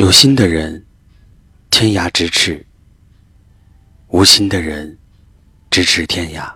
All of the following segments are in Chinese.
有心的人，天涯咫尺；无心的人，咫尺天涯。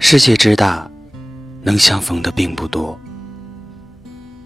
世界之大，能相逢的并不多；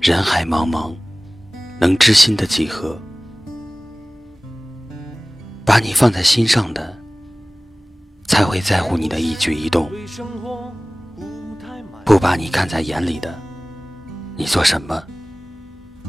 人海茫茫，能知心的几何？把你放在心上的，才会在乎你的一举一动；不把你看在眼里的，你做什么？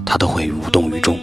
他都会无动于衷。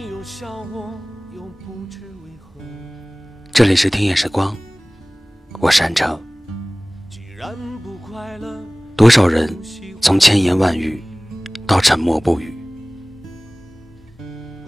这里是听夜时光，我是安城。多少人从千言万语到沉默不语，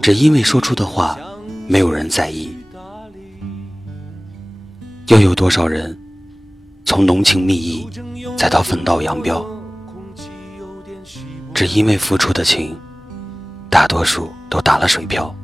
只因为说出的话没有人在意；又有多少人从浓情蜜意再到分道扬镳，只因为付出的情。大多数都打了水漂。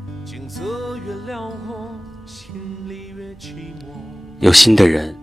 有心的人，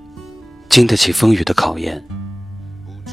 经得起风雨的考验，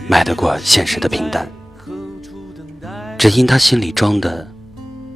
迈得过现实的平淡。只因他心里装的，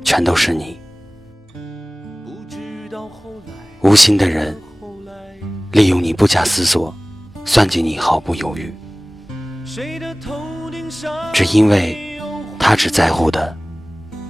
全都是你。无心的人，利用你不假思索，算计你毫不犹豫。只因为他只在乎的。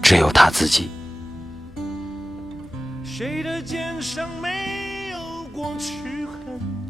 只有他自己。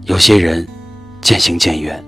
有些人渐行渐远，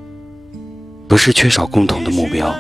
不是缺少共同的目标，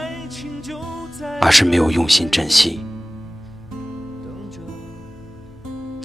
而是没有用心珍惜。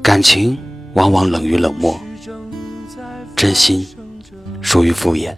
感情往往冷于冷漠，真心属于敷衍。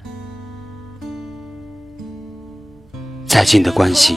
再近的关系，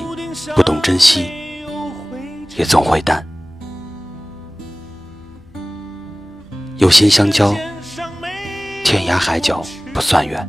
不懂珍惜。也总会淡。有心相交，天涯海角不算远；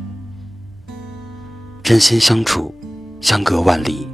真心相处，相隔万里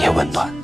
也温暖。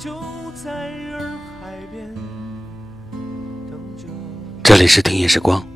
这里是听夜时光，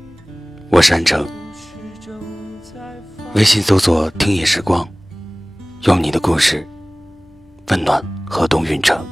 我是安城。微信搜索“听夜时光”，用你的故事温暖河东运城。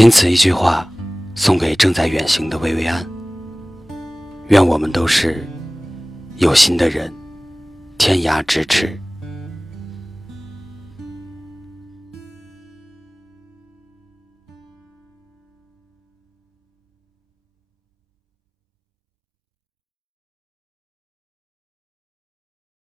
仅此一句话，送给正在远行的薇薇安。愿我们都是有心的人，天涯咫尺。